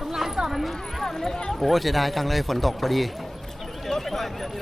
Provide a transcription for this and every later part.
ตรงร้านจอมันมีที่จอดมันเลยโอ้เสียดายจังเลยฝนตกพอดี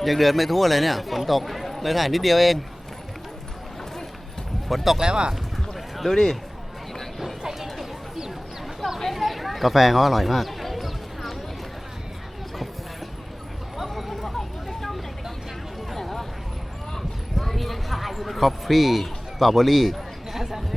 ยังเดินไม่ทั่วเลยเนี่ย ฝนตกเลยถ่ายนิดเดียวเอง ฝนตกแล้วอะ ดูดิ กาแฟเขาอร่อยมาก คอฟฟี่สตรอเบอรี่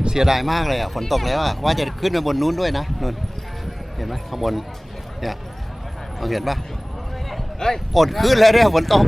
เสียดายมากเลยอะ ฝนตกแล้วอะ ว่าจะขึ้นไปบนนู้นด้วยนะนู่น ห็นไหมข้างบนเนี่ยมองเห็นปะอดขึ้นแล้วเนี่ยฝนตก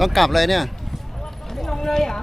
ต้องกลับเลยเนี่ยลงเลยเหรอ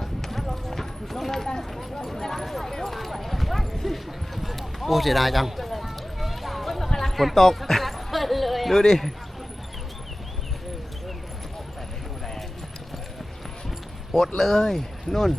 โอ้เสียดายจังฝนตกเลยดูดิอดเลยนู่น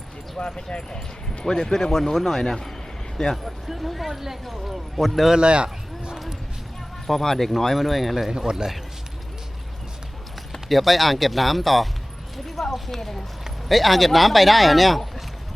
ว่าจะขึ้นไปบนนู้นหน่อยเนี่ยเนี่ยขึ้นข้างบนเลยโถอดเดินเลยอะ พ่อพาเด็กน้อยมาด้วยไงเลย อดเลย เดี๋ยวไปอ่างเก็บน้ำต่อ ไม่พี่ว่าโอเคเลยนะเฮ้ยอ่างเก็บน้ำไปได้เหรอเนี่ย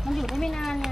มันอยู่ได้ไม่นานไง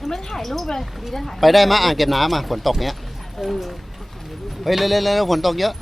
ยังไม่ได้ถ่ายรูปเลยดีได้ถ่ายไปได้มาอ่างเก็บน้ำอะฝนตกเนี้ยเออเฮ้ยเร็วๆเร็วๆฝนตกเยอะ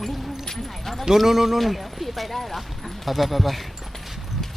นู่นนู่นนู่นนู่น เดี๋ยวขี่ไปได้เหรอ ไปไปไปไป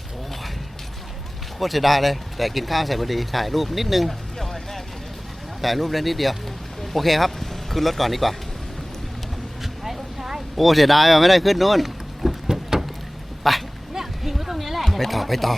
โอ้ยโคตรเสียดายเลย แต่กินข้าวเสร็จพอดี ถ่ายรูปนิดนึง ถ่ายรูปได้นิดเดียว โอเคครับ ขึ้นรถก่อนดีกว่าไปองค์ชาย โอ้เสียดายว่ะไม่ได้ขึ้นนู่น ไป เนี่ยทิ้งไว้ตรงนี้แหละไปต่อไปต่อ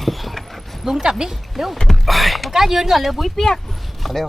ลุงจับดิเร็วไปมันกล้ายืนก่อนเร็วบุ้ยเปียก เร็ว